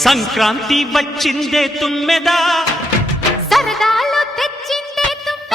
సంక్రాంతి వచ్చిందే తుమ్మెదా.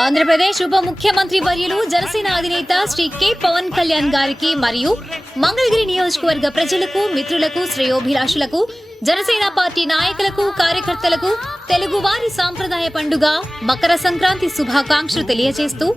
ఆంధ్రప్రదేశ్ ఉప ముఖ్యమంత్రి వర్యులు జనసేన అధినేత శ్రీ కె పవన్ కళ్యాణ్ గారికి మరియు మంగళగిరి నియోజకవర్గ ప్రజలకు మిత్రులకు శ్రేయోభిలాషులకు జనసేన పార్టీ నాయకులకు కార్యకర్తలకు తెలుగువారి సాంప్రదాయ పండుగ మకర సంక్రాంతి శుభాకాంక్షలు తెలియజేస్తూ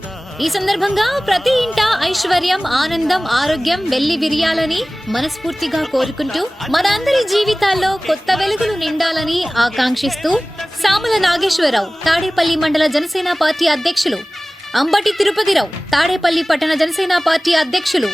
ఈ సందర్భంగా ప్రతి ఇంట ఐశ్వర్యం ఆనందం ఆరోగ్యం వెళ్ళి విరియాలని మనస్ఫూర్తిగా కోరుకుంటూ మనందరి జీవితాల్లో కొత్త వెలుగులు నిండాలని ఆకాంక్షిస్తూ సామల నాగేశ్వరరావు తాడేపల్లి మండల జనసేన పార్టీ అధ్యక్షులు. అంబటి తిరుపతిరావు తాడేపల్లి పట్టణ జనసేన పార్టీ అధ్యక్షులు.